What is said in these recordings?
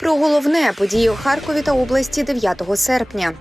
Про головне події у Харкові та області 9 серпня.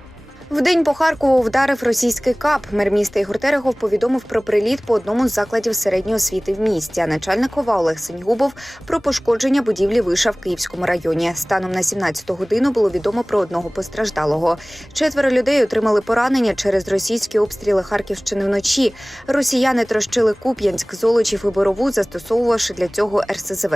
В день по Харкову вдарив російський кап. Мер міста Ігор Терехов повідомив про приліт по одному з закладів середньої освіти в місті. А начальник ОВА Олег Сеньгубов про пошкодження будівлі виша в Київському районі. Станом на 17 годину було відомо про одного постраждалого. Четверо людей отримали поранення через російські обстріли Харківщини вночі. Росіяни трощили Куп'янськ, Золочів і Борову, застосовувавши для цього РСЗВ.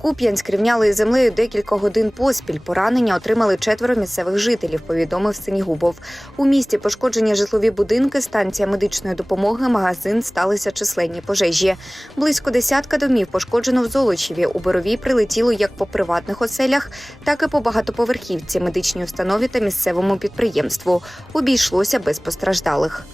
Куп'янськ рівняли землею декілька годин поспіль. Поранення отримали четверо місцевих жителів. Повідомив Сенігубов. У місті пошкоджені житлові будинки, станція медичної допомоги, магазин сталися численні пожежі. Близько десятка домів пошкоджено в Золочеві. У Боровій прилетіло як по приватних оселях, так і по багатоповерхівці, медичній установі та місцевому підприємству. Обійшлося без постраждалих.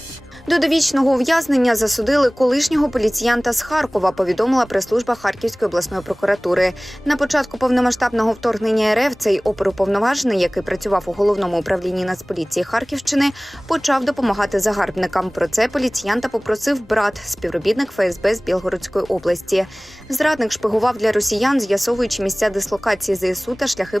До довічного ув'язнення засудили колишнього поліціянта з Харкова. Повідомила прес-служба Харківської обласної прокуратури. На початку повномасштабного вторгнення РФ цей оперуповноважений, який працював у головному управлінні Нацполіції Харківщини, почав допомагати загарбникам. Про це поліціянта попросив брат, співробітник ФСБ з Білгородської області. Зрадник шпигував для росіян, з'ясовуючи місця дислокації ЗСУ та шляхи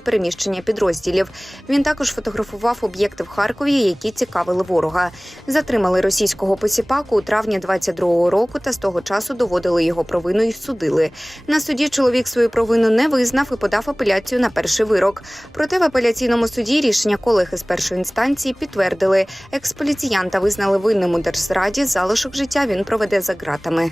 переміщення підрозділів. Він також фотографував об'єкти в Харкові, які цікавили ворога. Затримали російського посіпаку у травні 22-го року та з того часу доводили його провину і судили. На суді чоловік свою провину не визнав і подав апеляцію на перший вирок. Проте в апеляційному суді рішення колег із першої інстанції підтвердили. Експоліціянта визнали винним у держзраді. Залишок життя він проведе за ґратами.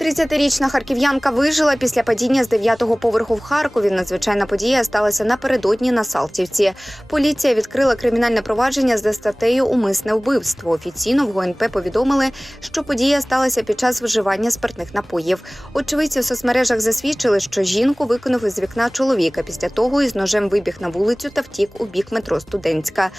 30-річна харків'янка вижила після падіння з 9-го поверху в Харкові. Надзвичайна подія сталася напередодні на Салтівці. Поліція відкрила кримінальне провадження за статтею Умисне вбивство. Офіційно в ГУНП повідомили, що подія сталася під час вживання спиртних напоїв. Очевидці в соцмережах засвідчили, що жінку виконав із вікна чоловіка. Після того із ножем вибіг на вулицю та втік у бік метро Студентська.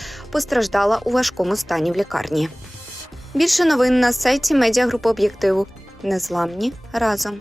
Постраждала у важкому стані в лікарні. Більше новин на сайті медіагрупи об'єктиву. Незламні разом.